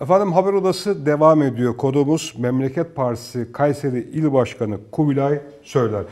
Efendim haber odası devam ediyor. Kodumuz Memleket Partisi Kayseri İl Başkanı Kubilay Söyler.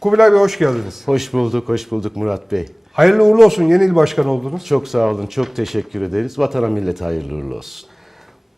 Kubilay Bey hoş geldiniz. Hoş bulduk, hoş bulduk Murat Bey. Hayırlı uğurlu olsun yeni il başkanı oldunuz. Çok sağ olun, çok teşekkür ederiz. Vatana millete hayırlı uğurlu olsun.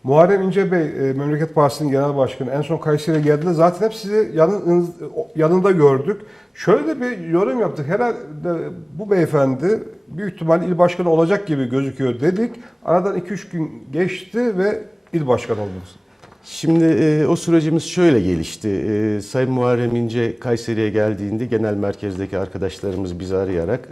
Muharrem İnce Bey, e, Memleket Partisi'nin genel başkanı en son Kayseri'ye geldiğinde zaten hep sizi yanınız, yanında gördük. Şöyle bir yorum yaptık. Herhalde bu beyefendi büyük ihtimal il başkanı olacak gibi gözüküyor dedik. Aradan 2-3 gün geçti ve il başkanı oldunuz. Şimdi e, o sürecimiz şöyle gelişti. E, Sayın Muharrem İnce Kayseri'ye geldiğinde genel merkezdeki arkadaşlarımız bizi arayarak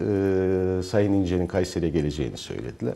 e, Sayın İnce'nin Kayseri'ye geleceğini söylediler.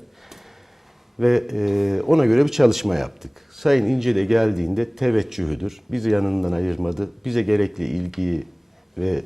Ve e, ona göre bir çalışma yaptık. Sayın İnce de geldiğinde teveccühüdür. Bizi yanından ayırmadı. Bize gerekli ilgiyi ve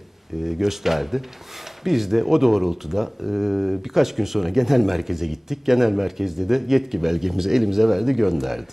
gösterdi. Biz de o doğrultuda e, birkaç gün sonra genel merkeze gittik. Genel merkezde de yetki belgemizi elimize verdi, gönderdi.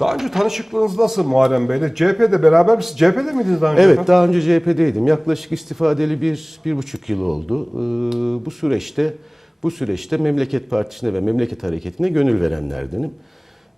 Daha önce tanışıklığınız nasıl Muharrem Bey'le? CHP'de beraber misiniz? CHP'de miydiniz daha önce? Evet, daha önce CHP'deydim. Yaklaşık istifadeli bir, bir buçuk yıl oldu. Ee, bu süreçte bu süreçte Memleket Partisi'ne ve Memleket Hareketi'ne gönül verenlerdenim.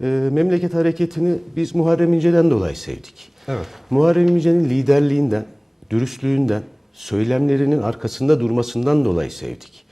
Ee, Memleket Hareketi'ni biz Muharrem İnce'den dolayı sevdik. Evet. Muharrem İnce'nin liderliğinden, dürüstlüğünden, söylemlerinin arkasında durmasından dolayı sevdik.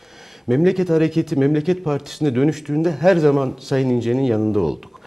Memleket Hareketi, Memleket Partisi'ne dönüştüğünde her zaman Sayın İnce'nin yanında olduk.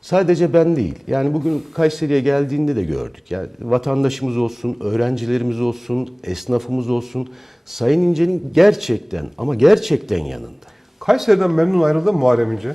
Sadece ben değil. Yani bugün Kayseri'ye geldiğinde de gördük. Yani vatandaşımız olsun, öğrencilerimiz olsun, esnafımız olsun. Sayın İnce'nin gerçekten ama gerçekten yanında. Kayseri'den memnun ayrıldı mı Muharrem İnce?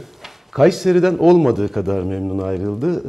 Kayseri'den olmadığı kadar memnun ayrıldı.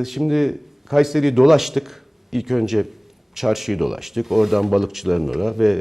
Ee, şimdi Kayseri'yi dolaştık. İlk önce çarşıyı dolaştık. Oradan balıkçıların oraya ve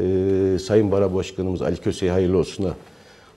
e, Sayın Bara Başkanımız Ali Köse'ye hayırlı olsun'a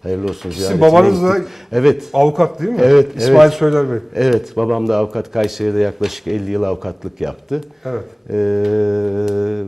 hayırlı olsun Sizin ziyaretine babanız da gittik. Evet. avukat değil mi? Evet, İsmail evet. Söyler Bey. Evet, babam da avukat. Kayseri'de yaklaşık 50 yıl avukatlık yaptı. Evet. Ee,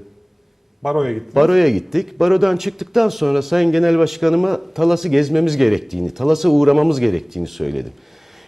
Baro'ya gitti. baroya gittik. Barodan çıktıktan sonra Sayın Genel Başkanıma Talas'ı gezmemiz gerektiğini, Talas'a uğramamız gerektiğini söyledim.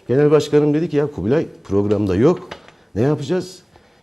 Genel Başkanım dedi ki ya Kubilay programda yok. Ne yapacağız?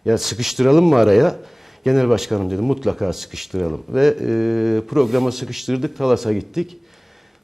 Ya sıkıştıralım mı araya? Genel Başkanım dedi mutlaka sıkıştıralım. Ve e, programa sıkıştırdık, Talas'a gittik.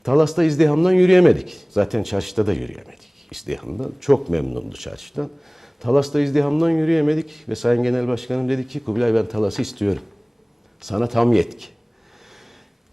Talas'ta izdihamdan yürüyemedik. Zaten çarşıda da yürüyemedik izdihamdan. Çok memnundu çarşıdan. Talas'ta izdihamdan yürüyemedik ve Sayın Genel Başkanım dedi ki Kubilay ben Talas'ı istiyorum. Sana tam yetki.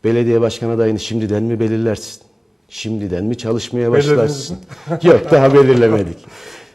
Belediye başkan adayını şimdiden mi belirlersin? Şimdiden mi çalışmaya başlarsın? Yok daha belirlemedik.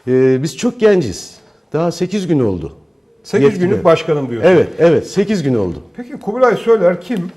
Ee, biz çok genciz. Daha 8 gün oldu. 8 Yetki günlük başkanım diyorsun. Evet, evet 8 gün oldu. Peki Kubilay Söyler kim?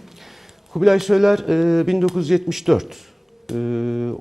Kubilay Söyler e, 1974. e,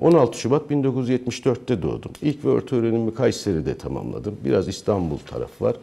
16 Şubat 1974'te doğdum. İlk ve orta öğrenimi Kayseri'de tamamladım. Biraz İstanbul tarafı var.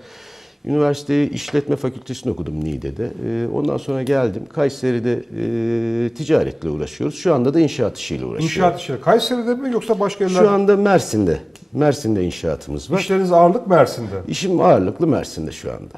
Üniversiteyi işletme fakültesini okudum Niğde'de. E, Ondan sonra geldim. Kayseri'de e, ticaretle uğraşıyoruz. Şu anda da inşaat işiyle uğraşıyoruz. İnşaat işleri. Kayseri'de mi yoksa başka yerlerde? Şu anda Mersin'de. Mersin'de inşaatımız var. İşleriniz ağırlık Mersin'de. İşim ağırlıklı Mersin'de şu anda.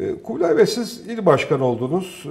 Ee, Kubilay Bey siz il başkanı oldunuz e,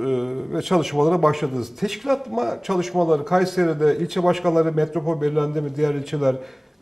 ve çalışmalara başladınız. Teşkilatma çalışmaları Kayseri'de ilçe başkanları metropol belirlendi mi? Diğer ilçeler,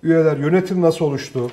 üyeler, yönetim nasıl oluştu?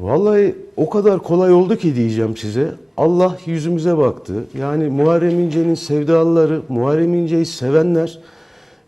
Vallahi o kadar kolay oldu ki diyeceğim size. Allah yüzümüze baktı. Yani Muharrem İnce'nin sevdalıları, Muharrem İnce'yi sevenler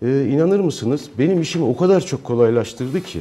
e, inanır mısınız? Benim işimi o kadar çok kolaylaştırdı ki.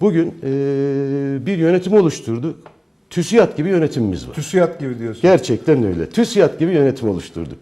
Bugün e, bir yönetim oluşturduk. TÜSİAD gibi yönetimimiz var. TÜSİAD gibi diyorsun. Gerçekten öyle. TÜSİAD gibi yönetim oluşturduk.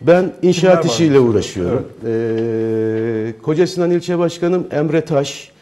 Ben Kimler inşaat var işiyle uğraşıyorum. Ee, Kocasinan İlçe Başkanım Emre Taş.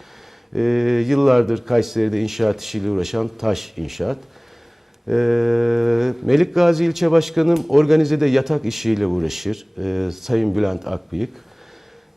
Ee, yıllardır Kayseri'de inşaat işiyle uğraşan Taş İnşaat. Ee, Melik Gazi İlçe Başkanım organizede yatak işiyle uğraşır. Ee, Sayın Bülent Akbıyık.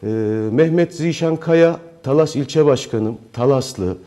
Ee, Mehmet Zişan Kaya, Talas İlçe Başkanım, Talaslı.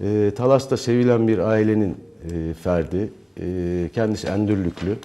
Ee, Talas'ta sevilen bir ailenin e, ferdi. Ee, kendisi Endürlüklü.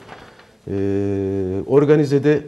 Ee, organizede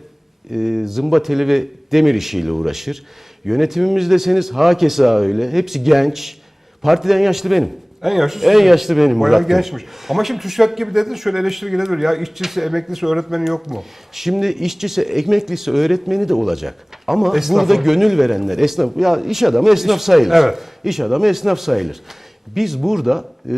e, zımba teli ve demir işiyle uğraşır. Yönetimimiz deseniz hakeza öyle. Hepsi genç. Partiden yaşlı benim. En yaşlı En yaşlı benim Bayağı Murat Bey. gençmiş. Ama şimdi TÜSİAD gibi dediniz şöyle eleştiri gelebilir. Ya işçisi, emeklisi, öğretmeni yok mu? Şimdi işçisi, emeklisi, öğretmeni de olacak. Ama Esnafı. burada gönül verenler, esnaf, ya iş adamı esnaf sayılır. evet. İş adamı esnaf sayılır. Biz burada e,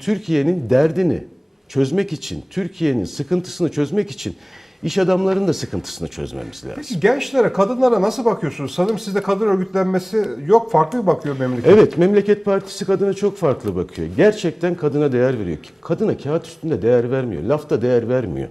Türkiye'nin derdini çözmek için, Türkiye'nin sıkıntısını çözmek için İş adamlarının da sıkıntısını çözmemiz lazım. Peki gençlere, kadınlara nasıl bakıyorsunuz? Sanırım sizde kadın örgütlenmesi yok, farklı bir bakıyor memleket. Evet, Memleket Partisi kadına çok farklı bakıyor. Gerçekten kadına değer veriyor. Kadına kağıt üstünde değer vermiyor, lafta değer vermiyor.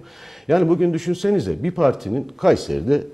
Yani bugün düşünsenize bir partinin, Kayseri'de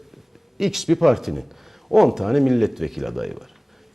X bir partinin 10 tane milletvekili adayı var.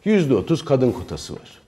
%30 kadın kotası var.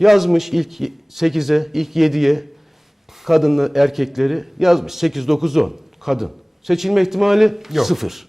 Yazmış ilk 8'e, ilk 7'ye kadınlı erkekleri yazmış. 8, 9, 10 kadın. Seçilme ihtimali Yok. sıfır.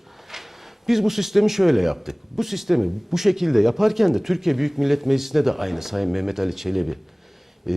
Biz bu sistemi şöyle yaptık. Bu sistemi bu şekilde yaparken de Türkiye Büyük Millet Meclisi'ne de aynı Sayın Mehmet Ali Çelebi eee,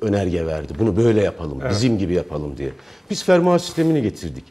önerge verdi. Bunu böyle yapalım, bizim gibi yapalım diye. Biz fermuar sistemini getirdik.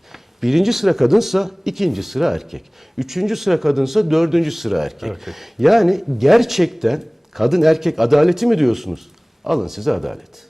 Birinci sıra kadınsa ikinci sıra erkek. Üçüncü sıra kadınsa dördüncü sıra erkek. Erkek. Yani gerçekten kadın erkek adaleti mi diyorsunuz? Alın size adalet.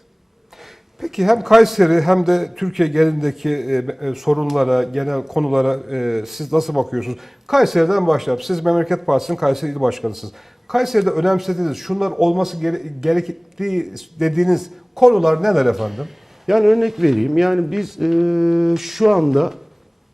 Peki hem Kayseri hem de Türkiye genelindeki e, e, sorunlara, genel konulara e, siz nasıl bakıyorsunuz? Kayseri'den başlayalım. Siz Memleket Partisi'nin Kayseri İl Başkanısınız. Kayseri'de önemsediğiniz, şunlar olması gere- gerektiği dediğiniz konular neler efendim? Yani örnek vereyim. Yani biz eee, şu anda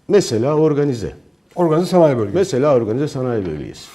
mesela organize. Organize sanayi bölgesi. Mesela organize sanayi bölgesi.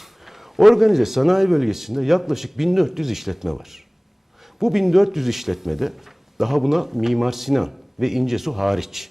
Organize sanayi bölgesinde yaklaşık 1400 işletme var. Bu 1400 işletmede daha buna Mimar Sinan ve İncesu hariç.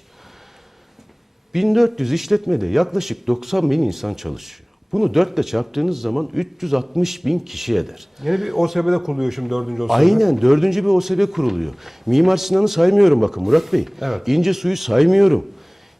1400 işletmede yaklaşık 90 bin insan çalışıyor. Bunu 4 ile çarptığınız zaman 360 bin kişi eder. Yeni bir OSB'de kuruluyor şimdi dördüncü OSB. Aynen dördüncü bir OSB kuruluyor. Mimar Sinan'ı saymıyorum bakın Murat Bey. Evet. İnce suyu saymıyorum.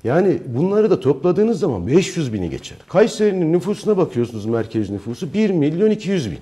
Yani bunları da topladığınız zaman 500 bini geçer. Kayseri'nin nüfusuna bakıyorsunuz merkez nüfusu 1 milyon 200 bin.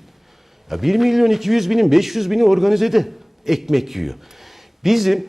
Ya 1 milyon 200 binin 500 bini organizede ekmek yiyor. Bizim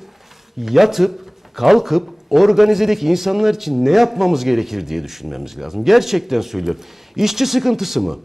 yatıp kalkıp organizedeki insanlar için ne yapmamız gerekir diye düşünmemiz lazım. Gerçekten söylüyorum. İşçi sıkıntısı mı?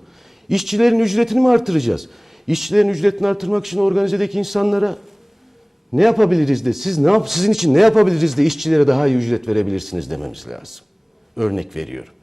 İşçilerin ücretini mi artıracağız? İşçilerin ücretini artırmak için organizedeki insanlara ne yapabiliriz de siz ne yap sizin için ne yapabiliriz de işçilere daha iyi ücret verebilirsiniz dememiz lazım. Örnek veriyorum.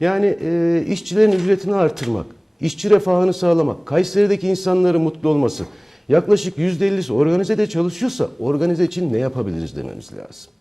Yani e, işçilerin ücretini artırmak, işçi refahını sağlamak, Kayseri'deki insanların mutlu olması, yaklaşık %50'si organizede çalışıyorsa organize için ne yapabiliriz dememiz lazım.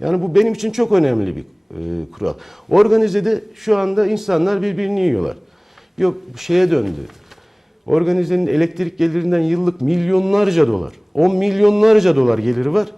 Yani bu benim için çok önemli bir e, kural. Organizede şu anda insanlar birbirini yiyorlar. Yok şeye döndü. Organizenin elektrik gelirinden yıllık milyonlarca dolar, 10 milyonlarca dolar geliri var.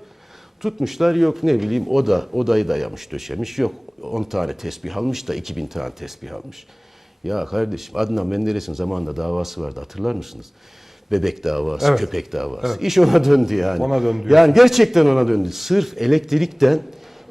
Tutmuşlar yok ne bileyim o da odayı dayamış döşemiş. Yok 10 tane tesbih almış da 2000 tane tesbih almış. Ya kardeşim Adnan Menderes'in zamanında davası vardı hatırlar mısınız? Bebek davası, Evet. köpek davası. Evet. İş ona döndü yani. Ona döndü. Yani gerçekten ona döndü. Sırf elektrikten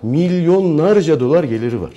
milyonlarca dolar geliri var.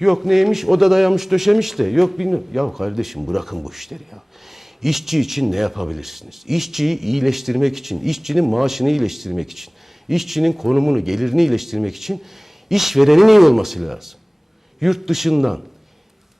Yok neymiş o da dayamış döşemiş de yok bilmiyorum. Ya kardeşim bırakın bu işleri ya. İşçi için ne yapabilirsiniz? İşçiyi iyileştirmek için, işçinin maaşını iyileştirmek için, işçinin konumunu, gelirini iyileştirmek için işverenin iyi olması lazım. Yurt dışından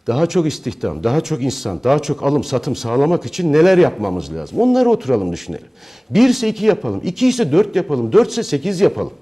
daha çok istihdam, daha çok insan, daha çok alım satım sağlamak için neler yapmamız lazım? Onları oturalım düşünelim. Bir ise iki yapalım, iki ise dört yapalım, dört ise sekiz yapalım.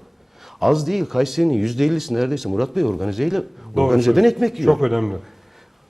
Az değil Kayseri'nin yüzde ellisi neredeyse Murat Bey organizeyle, Doğru organizeden ekmek yiyor. Çok önemli.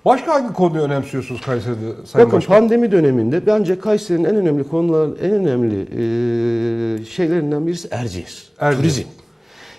Başka hangi konuyu önemsiyorsunuz Kayseri'de Sayın Bakın Başkan? pandemi döneminde bence Kayseri'nin en önemli konuların en önemli e, şeylerinden birisi Erciyes. Erciyes. Turizm.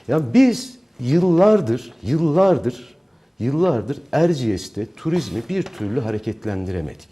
Ya biz yıllardır, yıllardır, yıllardır Erciyes'te turizmi bir türlü hareketlendiremedik.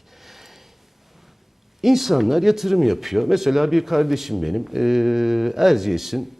İnsanlar yatırım yapıyor. Mesela bir kardeşim benim e, Erciyes'in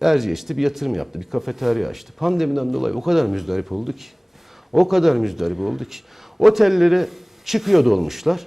Erciyes'te bir yatırım yaptı. Bir kafeterya açtı. Pandemiden dolayı o kadar müzdarip oldu ki. O kadar müzdarip oldu ki. Otellere çıkıyor dolmuşlar.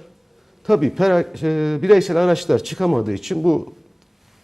Tabii pera- e, bireysel araçlar çıkamadığı için bu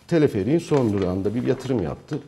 teleferiğin son durağında bir yatırım yaptı.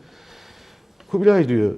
Kubilay diyor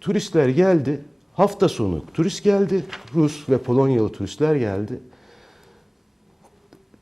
turistler geldi. Hafta sonu turist geldi. Rus ve Polonyalı turistler geldi.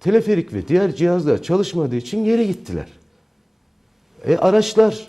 Teleferik ve diğer cihazlar çalışmadığı için geri gittiler. E araçlar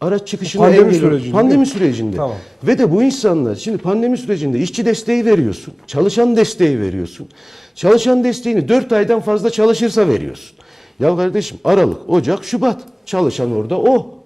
araç çıkışına Pandemi engel- sürecinde Pandemi sürecinde. Tamam. Ve de bu insanlar şimdi pandemi sürecinde işçi desteği veriyorsun. Çalışan desteği veriyorsun. Çalışan desteğini 4 aydan fazla çalışırsa veriyorsun. Ya kardeşim Aralık, Ocak, Şubat çalışan orada o.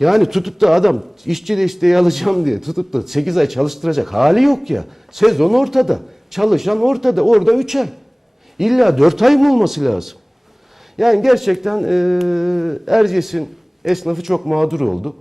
Yani tutup da adam işçi desteği alacağım diye tutup da 8 ay çalıştıracak hali yok ya. Sezon ortada. Çalışan ortada. Orada 3 ay. İlla 4 ay mı olması lazım? Yani gerçekten eee Erciyes'in esnafı çok mağdur oldu.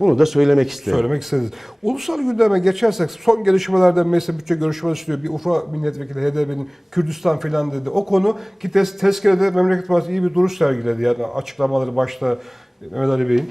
Bunu da söylemek isterim. Söylemek istediniz. Ulusal gündeme geçersek son gelişmelerden mesela bütçe görüşmesi istiyor. Bir Ufa milletvekili HDP'nin Kürdistan filan dedi. O konu ki tes, tezkerede Memleket Partisi iyi bir duruş sergiledi. Yani açıklamaları başta Mehmet Ali Bey'in.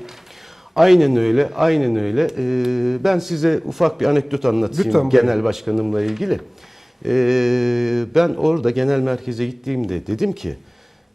Aynen öyle, aynen öyle. Ee, ben size ufak bir anekdot anlatayım Lütfen, buyurun. genel başkanımla ilgili. Ee, ben orada genel merkeze gittiğimde dedim ki,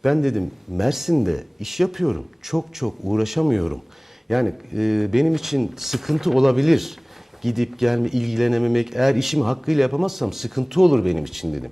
ben dedim Mersin'de iş yapıyorum, çok çok uğraşamıyorum. Yani e, benim için sıkıntı olabilir. Gidip gelme, ilgilenememek, eğer işimi hakkıyla yapamazsam sıkıntı olur benim için dedim.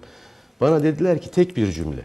Bana dediler ki tek bir cümle.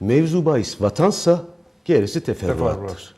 Mevzu bahis vatansa gerisi teferruattır. Teferruat.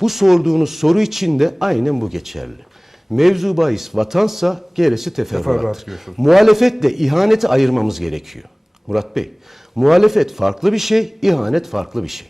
Bu sorduğunuz soru için de aynen bu geçerli. Mevzu bahis vatansa gerisi Teferruat. Muhalefetle ihaneti ayırmamız gerekiyor. Murat Bey, muhalefet farklı bir şey, ihanet farklı bir şey.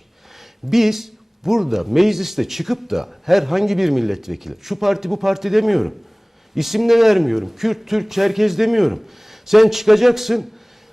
Biz burada mecliste çıkıp da herhangi bir milletvekili, şu parti bu parti demiyorum. İsim de vermiyorum. Kürt, Türk, Çerkez demiyorum. Sen çıkacaksın,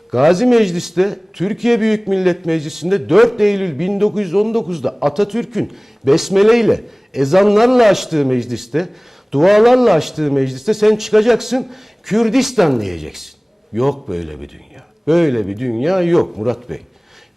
Gazi Meclis'te, Türkiye Büyük Millet Meclisi'nde 4 Eylül 1919'da Atatürk'ün besmeleyle, ezanlarla açtığı mecliste, dualarla açtığı mecliste sen çıkacaksın, Kürdistan diyeceksin. Yok böyle bir dünya. Böyle bir dünya yok Murat Bey.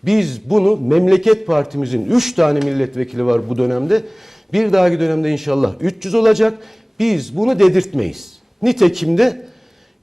Biz bunu Memleket Partimizin 3 tane milletvekili var bu dönemde. Bir dahaki dönemde inşallah 300 olacak. Biz bunu dedirtmeyiz. Nitekim de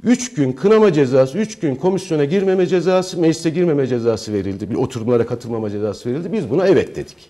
3 gün kınama cezası, 3 gün komisyona girmeme cezası, meclise girmeme cezası verildi. Bir oturumlara katılmama cezası verildi. Biz buna evet dedik.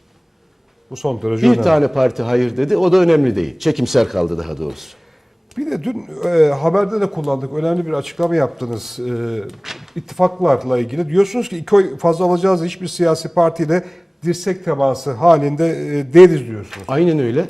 Bu son derece Bir önemli. tane parti hayır dedi. O da önemli değil. Çekimser kaldı daha doğrusu. Bir de dün e, haberde de kullandık. Önemli bir açıklama yaptınız. E, ittifaklarla ilgili. Diyorsunuz ki iki oy fazla alacağız hiçbir siyasi partiyle dirsek teması halinde e, değiliz diyorsunuz. Aynen öyle.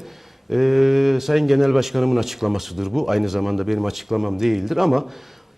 Ee, Sayın Genel Başkanımın açıklamasıdır bu. Aynı zamanda benim açıklamam değildir ama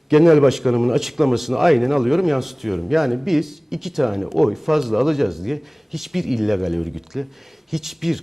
Genel Başkanımın açıklamasını aynen alıyorum, yansıtıyorum. Yani biz iki tane oy fazla alacağız diye hiçbir illegal örgütle, hiçbir e,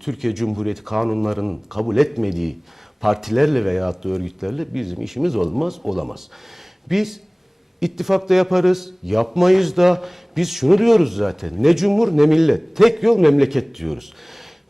Türkiye Cumhuriyeti kanunlarının kabul etmediği partilerle veya da örgütlerle bizim işimiz olmaz, olamaz. Biz İttifakta yaparız, yapmayız da biz şunu diyoruz zaten. Ne cumhur ne millet. Tek yol memleket diyoruz.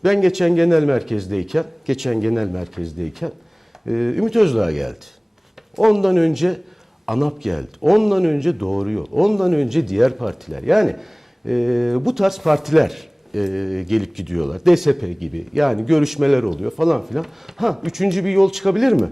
Ben geçen genel merkezdeyken, geçen genel merkezdeyken e, Ümit Özdağ geldi. Ondan önce ANAP geldi. Ondan önce Doğru Yol. Ondan önce diğer partiler. Yani e, bu tarz partiler e, gelip gidiyorlar. DSP gibi. Yani görüşmeler oluyor falan filan. Ha üçüncü bir yol çıkabilir mi?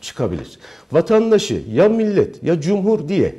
çıkabilir. Vatandaşı ya millet ya cumhur diye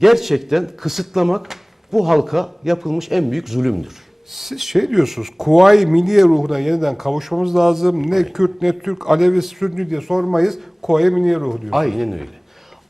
gerçekten kısıtlamak bu halka yapılmış en büyük zulümdür. Siz şey diyorsunuz, Kuvayi Milliye ruhuna yeniden kavuşmamız lazım. Ne Kürt ne Türk, Alevi, Sünni diye sormayız. Kuvayi Milliye ruhu diyor. Aynen öyle.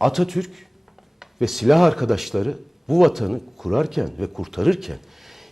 Atatürk ve silah arkadaşları bu vatanı kurarken ve kurtarırken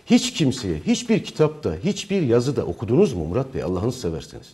hiç kimseye, hiçbir kitapta, hiçbir yazıda okudunuz mu Murat Bey Allah'ını severseniz?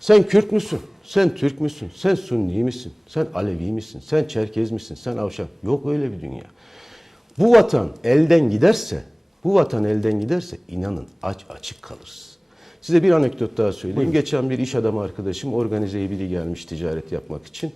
Sen Kürt müsün? Sen Türk müsün? Sen Sünni misin? Sen Alevi misin? Sen Çerkez misin? Sen Avşar. Yok öyle bir dünya. Bu vatan elden giderse, bu vatan elden giderse inanın aç açık kalırız. Size bir anekdot daha söyleyeyim. Geçen bir iş adamı arkadaşım organize biri gelmiş ticaret yapmak için.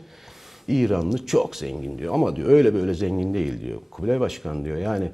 İranlı çok zengin diyor ama diyor öyle böyle zengin değil diyor. Kubilay Başkan diyor yani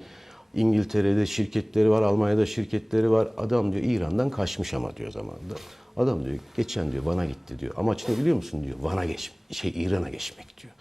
İngiltere'de şirketleri var, Almanya'da şirketleri var. Adam diyor İran'dan kaçmış ama diyor zamanında. Adam diyor geçen diyor Van'a gitti diyor. Amaç ne biliyor musun diyor. Van'a geç, şey İran'a geçmek diyor.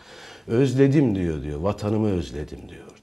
Özledim diyor diyor. Vatanımı özledim diyor.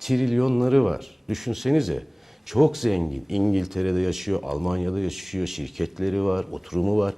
Trilyonları var. Düşünsenize. Çok zengin. İngiltere'de yaşıyor, Almanya'da yaşıyor, şirketleri var, oturumu var.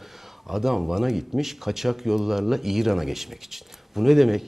Adam Van'a gitmiş kaçak yollarla İran'a geçmek için. Bu ne demek?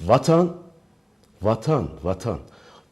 Vatan, vatan, vatan.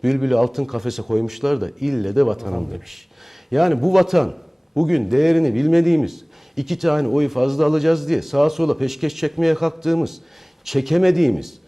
Bülbülü altın kafese koymuşlar da ille de vatanım demiş. Yani bu vatan bugün değerini bilmediğimiz, iki tane oyu fazla alacağız diye sağa sola peşkeş çekmeye kalktığımız, çekemediğimiz,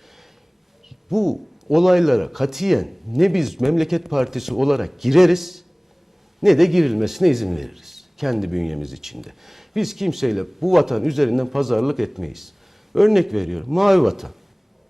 bu olaylara katiyen ne biz memleket partisi olarak gireriz ne de girilmesine izin veririz. Kendi bünyemiz içinde. Biz kimseyle bu vatan üzerinden pazarlık etmeyiz. Örnek veriyorum. Mavi vatan.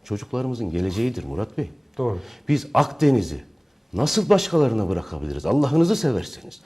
Çocuklarımızın geleceğidir Murat Bey. Doğru. Biz Akdeniz'i nasıl başkalarına bırakabiliriz? Allah'ınızı severseniz.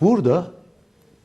Burada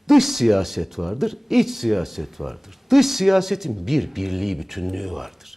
dış siyaset vardır, iç siyaset vardır. Dış siyasetin bir birliği, bütünlüğü vardır.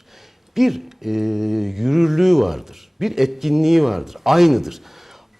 Bir e, yürürlüğü vardır, bir etkinliği vardır, aynıdır.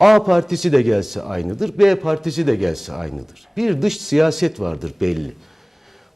A partisi de gelse aynıdır, B partisi de gelse aynıdır. Bir dış siyaset vardır belli.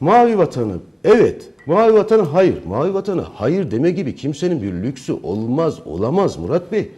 Mavi vatanı evet, mavi vatanı hayır. Mavi vatanı hayır deme gibi kimsenin bir lüksü olmaz, olamaz Murat Bey.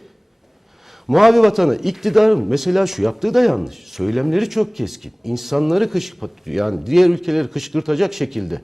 Mavi vatanı iktidarın mesela şu yaptığı da yanlış. Söylemleri çok keskin. İnsanları kışkırt yani diğer ülkeleri kışkırtacak şekilde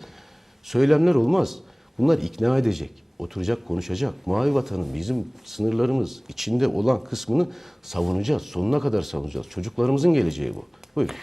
söylemler olmaz. Bunlar ikna edecek, oturacak, konuşacak. Mavi vatanın bizim sınırlarımız içinde olan kısmını savunacağız. Sonuna kadar savunacağız. Çocuklarımızın geleceği bu. Buyurun.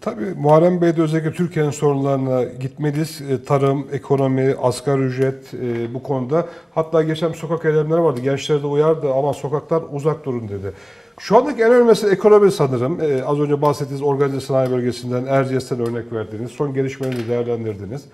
Tabii Muharrem Bey de özellikle Türkiye'nin sorunlarına gitmeliyiz. E, Tarım, ekonomi, asgari ücret e, bu konuda. Hatta geçen sokak eylemleri vardı. Gençler de uyardı ama sokaklar uzak durun dedi. Şu andaki en önemli mesele ekonomi sanırım. E, az önce bahsettiğiniz organize sanayi bölgesinden, Erciyes'ten örnek verdiniz. Son gelişmeleri değerlendirdiniz.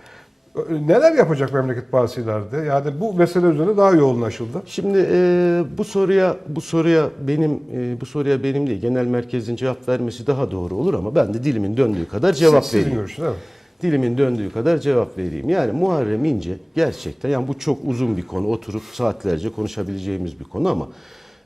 Neler yapacak memleket partilerde? Yani bu mesele üzerine daha yoğunlaşıldı. Şimdi e, bu soruya bu soruya benim e, bu soruya benim değil genel merkezin cevap vermesi daha doğru olur ama ben de dilimin döndüğü kadar cevap Siz- Sizin vereyim. görüşünüz evet. Dilimin döndüğü kadar cevap vereyim. Yani Muharrem İnce gerçekten yani bu çok uzun bir konu oturup saatlerce konuşabileceğimiz bir konu ama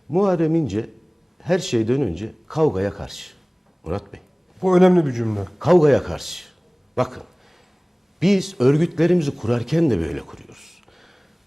Muharrem İnce her şeyden önce kavgaya karşı. Murat Bey. Bu önemli bir cümle. Kavgaya karşı. Bakın biz örgütlerimizi kurarken de böyle kuruyoruz.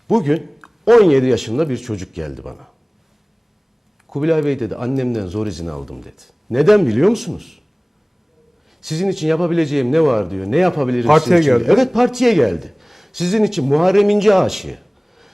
Bugün 17 yaşında bir çocuk geldi bana. Kubilay Bey dedi annemden zor izin aldım dedi. Neden biliyor musunuz? Sizin için yapabileceğim ne var diyor. Ne yapabilirim Partiye sizin için? geldi. Evet partiye geldi. Sizin için Muharrem İnce aşığı.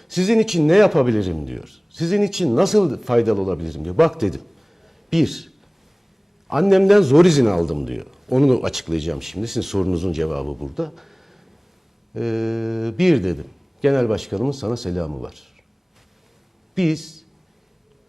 Sizin için ne yapabilirim diyor. Sizin için nasıl faydalı olabilirim diyor. Bak dedim. Bir, Annemden zor izin aldım diyor. Onu açıklayacağım şimdi. Sizin sorunuzun cevabı burada. Ee, bir dedim. Genel başkanımın sana selamı var. Biz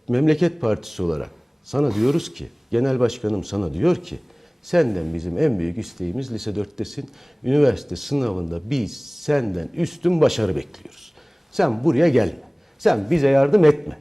memleket partisi olarak sana diyoruz ki, genel başkanım sana diyor ki, senden bizim en büyük isteğimiz lise 4'tesin. Üniversite sınavında biz senden üstün başarı bekliyoruz. Sen buraya gelme. Sen bize yardım etme.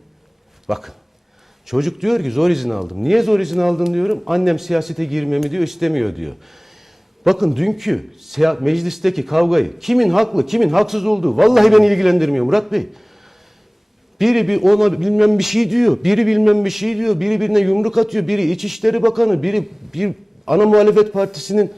Bakın Çocuk diyor ki zor izin aldım. Niye zor izin aldın diyorum. Annem siyasete girmemi diyor istemiyor diyor. Bakın dünkü meclisteki kavgayı kimin haklı kimin haksız olduğu vallahi beni ilgilendirmiyor Murat Bey. Biri bir ona bilmem bir şey diyor. Biri bilmem bir şey diyor. Biri birine yumruk atıyor. Biri İçişleri Bakanı, biri bir ana muhalefet partisinin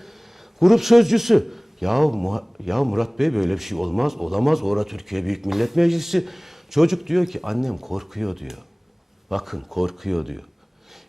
grup sözcüsü. Ya, ya Murat Bey böyle bir şey olmaz, olamaz. Ora Türkiye Büyük Millet Meclisi. Çocuk diyor ki annem korkuyor diyor. Bakın korkuyor diyor.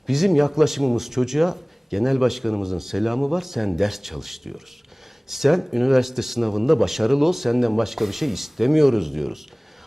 Bizim yaklaşımımız çocuğa genel başkanımızın selamı var sen ders çalış diyoruz. Sen üniversite sınavında başarılı ol senden başka bir şey istemiyoruz diyoruz.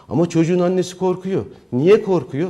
Ama çocuğun annesi korkuyor. Niye korkuyor?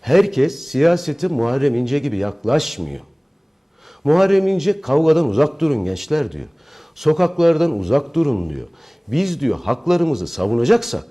Herkes siyaseti Muharrem İnce gibi yaklaşmıyor. Muharrem İnce kavgadan uzak durun gençler diyor. Sokaklardan uzak durun diyor. Biz diyor haklarımızı savunacaksak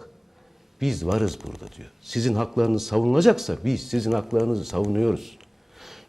biz varız burada diyor. Sizin haklarınız savunulacaksa biz sizin haklarınızı savunuyoruz.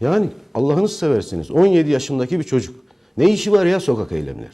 Yani Allah'ını seversiniz 17 yaşındaki bir çocuk. Ne işi var ya sokak eylemlerinde?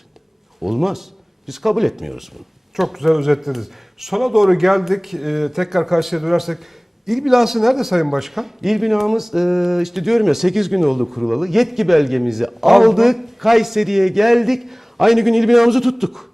Olmaz. Biz kabul etmiyoruz bunu. Çok güzel özetlediniz. Sona doğru geldik. Ee, tekrar Kayseri'ye dönersek. İl binası nerede Sayın Başkan? İl binamız e, işte diyorum ya 8 gün oldu kurulalı. Yetki belgemizi Aldı. aldık. Kayseri'ye geldik. Aynı gün il binamızı tuttuk.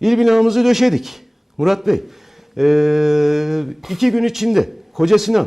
İl binamızı döşedik. Murat Bey. e, iki gün içinde Koca Sinan,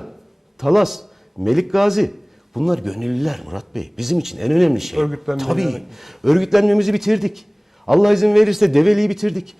Talas, Melik Gazi bunlar gönüllüler Murat Bey. Bizim için en önemli şey. Örgütlenme Tabii. yani. Örgütlenmemizi bitirdik. Allah izin verirse Develi'yi bitirdik.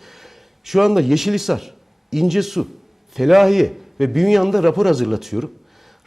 Şu anda Yeşilhisar, İncesu, Felahiye ve Bünyan'da rapor hazırlatıyorum.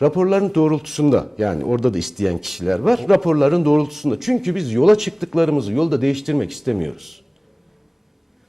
Raporların doğrultusunda yani orada da isteyen kişiler var. Raporların doğrultusunda. Çünkü biz yola çıktıklarımızı yolda değiştirmek istemiyoruz.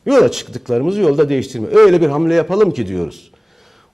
Yola çıktıklarımızı yolda değiştirme. Öyle bir hamle yapalım ki diyoruz.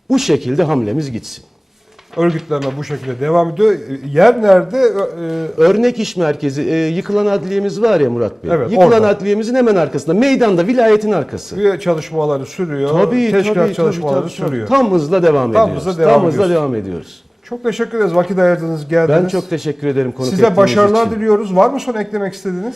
Bu şekilde hamlemiz gitsin. Örgütlenme bu şekilde devam ediyor. Yer nerede? Ee, Örnek iş merkezi, e, yıkılan adliyemiz var ya Murat Bey. Evet, yıkılan orada. adliyemizin hemen arkasında, meydanda, vilayetin arkası. Üye çalışmaları sürüyor. Tabii, Teşkilat tabii, çalışmaları tabii, tabii. sürüyor. Tam hızla devam Tam ediyoruz. hızla devam Tam hızla devam ediyoruz. Çok teşekkür ederiz. Vakit ayırdınız, geldiniz. Ben çok teşekkür ederim konuk Size başarılar için. diliyoruz. Var mı son eklemek istediğiniz?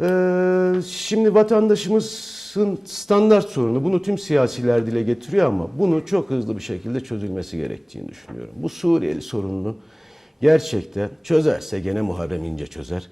Ee, şimdi vatandaşımızın standart sorunu, bunu tüm siyasiler dile getiriyor ama bunu çok hızlı bir şekilde çözülmesi gerektiğini düşünüyorum. Bu Suriyeli sorununu gerçekten çözerse gene Muharrem İnce çözer.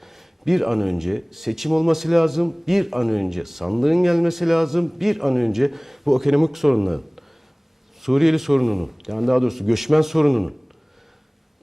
Bir an önce seçim olması lazım, bir an önce sandığın gelmesi lazım, bir an önce bu ekonomik sorunların, Suriyeli sorununun, yani daha doğrusu göçmen sorununun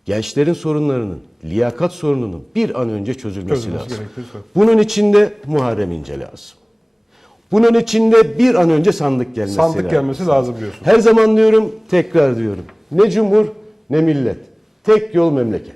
gençlerin sorunlarının, liyakat sorununun bir an önce çözülmesi, Çözülmesi lazım. söylüyor. Bunun içinde Muharrem İnce lazım. Bunun içinde bir an önce sandık gelmesi Sandık lazım. gelmesi lazım diyorsun. Her zaman diyorum, tekrar diyorum. Ne cumhur ne millet. Tek yol memleket.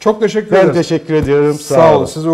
Çok teşekkür Ben ederiz. teşekkür ediyorum. Sağ olun. Sizi